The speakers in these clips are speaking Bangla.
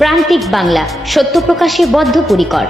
প্রান্তিক বাংলা, সত্য প্রকাশে বদ্ধপরিকর।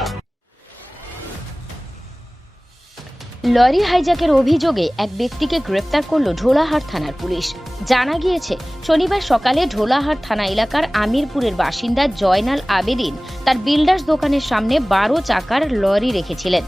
লরি হাইজ্যাকের অভিযোগে এক ব্যক্তিকে গ্রেপ্তার করল ঢোলাহাট থানার পুলিশ। জানা গিয়েছে, শনিবার সকালে ঢোলাহাট থানা এলাকার আমিরপুরের বাসিন্দা জয়নাল আবেদিন তার বিল্ডার্স দোকানের সামনে বারো চাকার লরি রেখেছিলেন।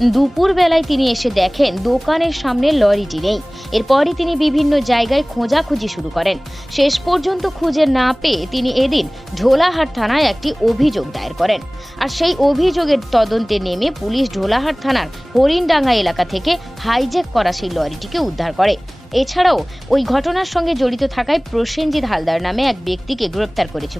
দুপুর বেলায় তিনি এসে দেখেন দোকানের সামনে লরিটি নেই। এরপরই তিনি বিভিন্ন জায়গায় খোঁজাখুঁজি শুরু করেন। শেষ পর্যন্ত খুঁজে না পেয়ে তিনি এদিন ঢোলাহাট থানায় একটি অভিযোগ দায়ের করেন। আর সেই অভিযোগের তদন্তে নেমে পুলিশ ঢোলাহাট থানার হরিণডাঙ্গা এলাকা থেকে হাইজ্যাক করা সেই লরিটিকে উদ্ধার করে। এছাড়াও ওই ঘটনার সঙ্গে জড়িত থাকায় প্রসেনজিৎ হালদার নামে এক ব্যক্তিকে গ্রেপ্তার করেছে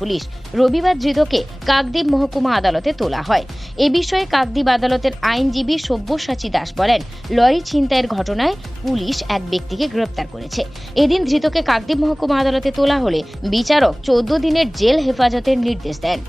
পুলিশ। রবিবার ধৃতকে কাকদ্বীপ মহকুমা আদালতে তোলা হয়। এ বিষয়ে কাকদ্বীপ আদালতের আইনজীবী সব্যসাচী দাস বলেন, লরি ছিনতাইয়ের ঘটনায় পুলিশ এক ব্যক্তিকে গ্রেপ্তার করেছে। এদিন ধৃতকে কাকদ্বীপ মহকুমা আদালতে তোলা হলে বিচারক চোদ্দ দিনের জেল হেফাজতের নির্দেশ দেন।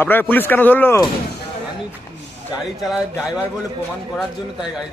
আপনাকে পুলিশ কেন ধরলো? গাড়ি চালায় ড্রাইভার বলে প্রমাণ করার জন্য তাই গাড়ি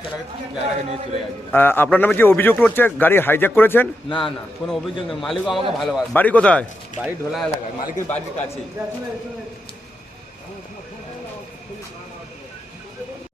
জায়গায় নিয়ে চলে গেছে। আপনার নামে যে অভিযোগ করছে গাড়ি হাইজ্যাক করেছেন? না না কোনো অভিযোগ নেই। মালিকও আমাকে ভালোবাসে। বাড়ি কোথায়? বাড়ি ঢোলা এলাকায় মালিকের বাড়ির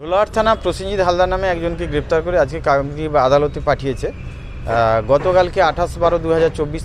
ধুলাহাট থানা প্রসেনজিৎ হালদার নামে একজনকে গ্রেপ্তার করে আজকে কাকদ্বীপ আদালতে পাঠিয়েছে। গতকালকে আঠাশ বারো দু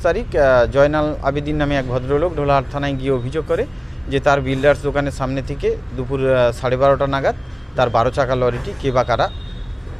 তারিখ জয়নাল আবেদিন নামে এক ভদ্রলোক ঢোলাহাট থানায় গিয়ে অভিযোগ করে। যে তার বিল্ডার্স দোকানের সামনে থেকে দুপুর সাড়ে বারোটা নাগাদ তার বারো চাকা লরিটি কে বা কারা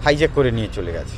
হাইজ্যাক করে নিয়ে চলে গেছে।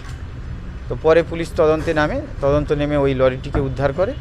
তো পরে পুলিশ তদন্তে নামে তদন্ত নেমে ওই লরিটিকে উদ্ধার করে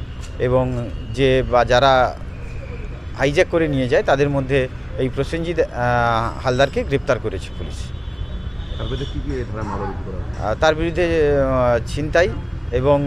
এবং যে বা যারা হাইজ্যাক করে নিয়ে যায় তাদের মধ্যে এই প্রসেনজিৎ হালদারকে গ্রেপ্তার করেছে পুলিশ। তার বিরুদ্ধে ছিনতাই এবং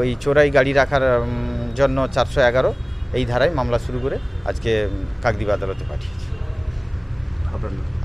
ওই চোরাই গাড়ি রাখার জন্য চারশো এগারো এই ধারায় মামলা শুরু করে আজকে কাকদ্বীপ আদালতে পাঠিয়েছে।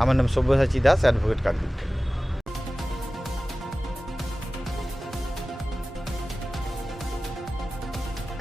আমার নাম সব্যসাচী দাস অ্যাডভোকেট কাকদ্বীপ।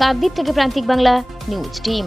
কাকদ্বীপ থেকে প্রান্তিক বাংলা নিউজ টিম।